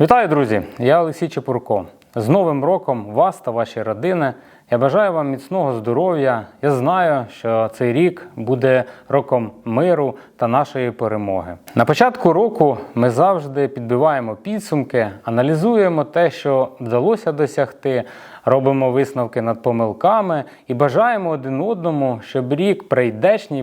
Вітаю, друзі! Я Олексій Чепурко. З Новим роком вас та ваші родини. Я бажаю вам міцного здоров'я. Я знаю, що цей рік буде роком миру та нашої перемоги. На початку року ми завжди підбиваємо підсумки, аналізуємо те, що вдалося досягти, робимо висновки над помилками і бажаємо один одному, щоб рік прийдешній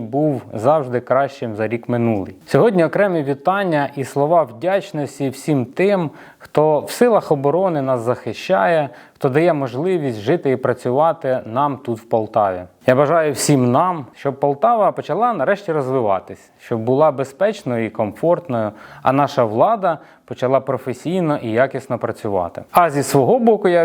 був завжди кращим за рік минулий. Сьогодні окремі вітання і слова вдячності всім тим, хто в силах оборони нас захищає, хто дає можливість жити і працювати нам тут в Полтаві. Я бажаю всім нам, щоб Полтава почала нарешті розвиватись, щоб була безпечною і комфортною, а наша влада почала професійно і якісно працювати. А зі свого боку я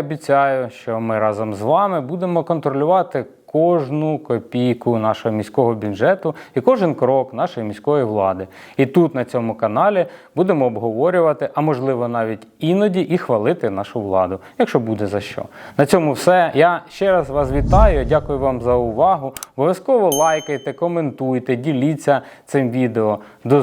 обіцяю, що ми разом з вами будемо контролювати кожну копійку нашого міського бюджету і кожен крок нашої міської влади. І тут на цьому каналі будемо обговорювати, а можливо навіть іноді і хвалити нашу владу, якщо буде за що. На цьому все. Я ще раз вас вітаю. Дякую вам за увагу. Обов'язково лайкайте, коментуйте, діліться цим відео. До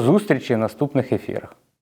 зустрічі в наступних ефірах.